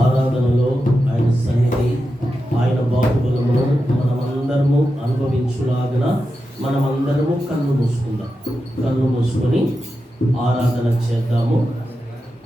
ఆరాధనలో ఆయన సన్నిధి ఆయన బాహుబలమును మనమందరము అనుభవించులాగిన మనమందరము కన్ను మూసుకుందాం. కన్ను మూసుకొని ఆరాధన చేద్దాము.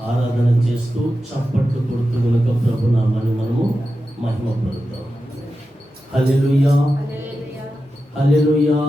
ఆరాధన చేస్తూ చప్పట్లు కొడుతూ కనుక ప్రభు నామని మనము మహిమ పడుతాం హల్లెలూయా. హల్లెలూయా.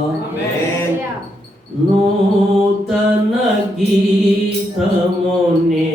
నూతన గీతమునే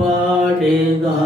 పాడేదా.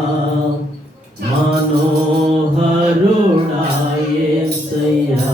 మనోహరుడాయేసయ్యా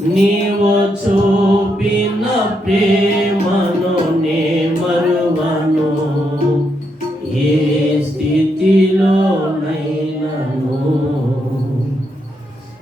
నీవు చూపిన ప్రేమను నే మరువను. ఏ స్థితిలోనైనను?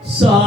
సా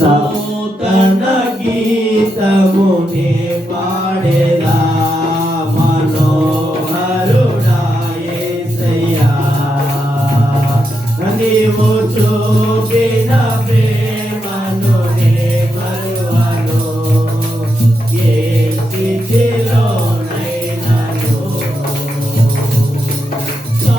నూతన గీతమునే పాడేదా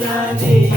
Nani.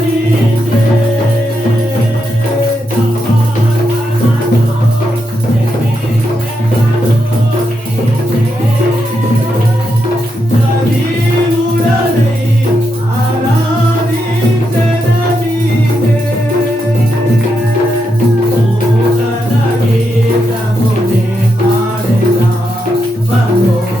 Okay.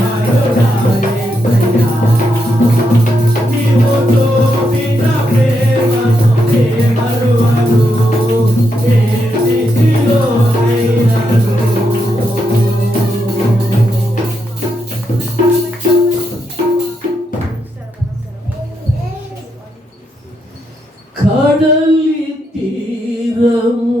కడలి తీరము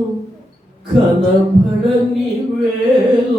కనబడని వేళ.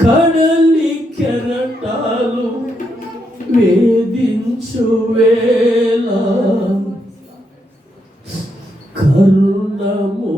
కడలి కెరటాలు వేధించు వేళ.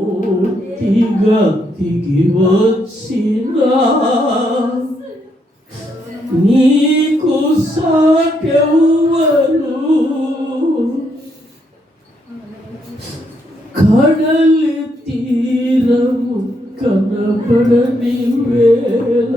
కరుణమూర్తిగా తిగి వచ్చిన నీకు సాకెవ్వరు కడలి తీరము కనపడని వేళ.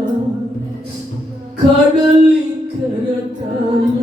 కడలి కరటాల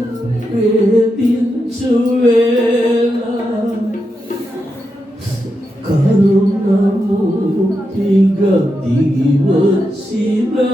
వేధించు వేళ. కరుణమూర్తిగా దిగి వచ్చినా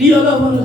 Dio lo vuole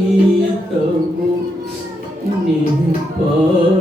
నూతనీతము నిపాడుడా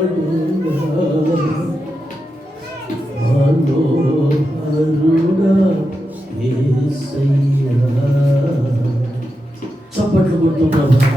చప్పట్లు కొట్టు ప్రభా.